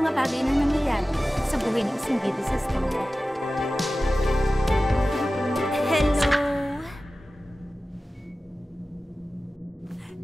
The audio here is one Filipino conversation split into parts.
mga bagay na nangyayari sa buhay ng isang bida sa Estonia. Hello?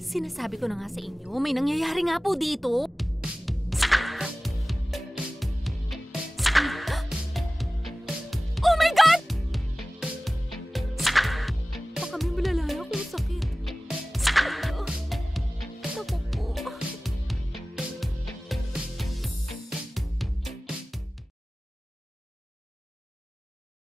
Sinasabi ko na nga sa inyo, may nangyayari nga po dito.